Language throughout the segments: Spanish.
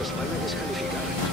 Nos van a descalificar.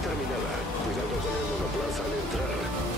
Terminada. Cuidado con el monoplaza al entrar.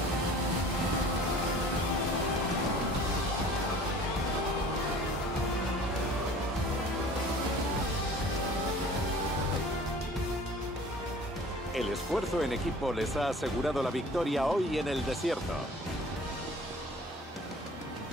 El esfuerzo en equipo les ha asegurado la victoria hoy en el desierto.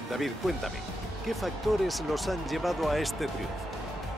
David, cuéntame, ¿qué factores los han llevado a este triunfo?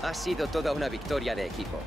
Ha sido toda una victoria de equipo.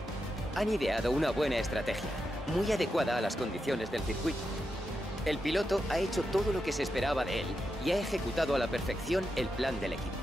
Han ideado una buena estrategia, muy adecuada a las condiciones del circuito. El piloto ha hecho todo lo que se esperaba de él y ha ejecutado a la perfección el plan del equipo.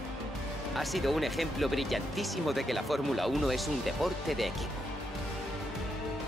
Ha sido un ejemplo brillantísimo de que la Fórmula 1 es un deporte de equipo.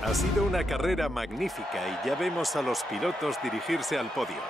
Ha sido una carrera magnífica y ya vemos a los pilotos dirigirse al podio.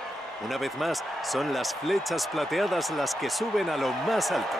Una vez más, son las flechas plateadas las que suben a lo más alto.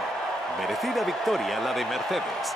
Merecida victoria la de Mercedes.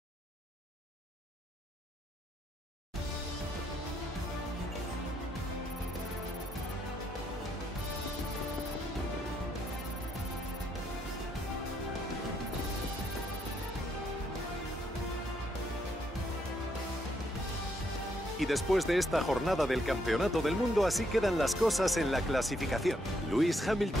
Y después de esta jornada del Campeonato del Mundo, así quedan las cosas en la clasificación. Lewis Hamilton.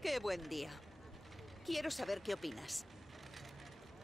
¡Qué buen día! Quiero saber qué opinas.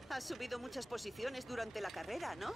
Has subido muchas posiciones durante la carrera, ¿no?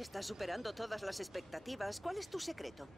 Estás superando todas las expectativas. ¿Cuál es tu secreto?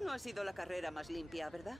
No ha sido la carrera más limpia, ¿verdad?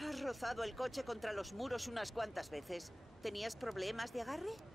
Has rozado el coche contra los muros unas cuantas veces. ¿Tenías problemas de agarre?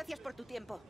Gracias por tu tiempo.